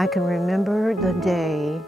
I can remember the day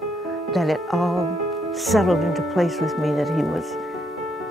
that it all settled into place with me that he was,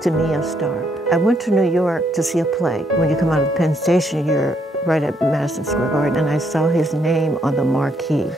to me, a star. I went to New York to see a play. When you come out of Penn Station, you're right at Madison Square Garden, and I saw his name on the marquee.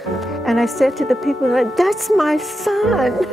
And I said to the people, that's my son.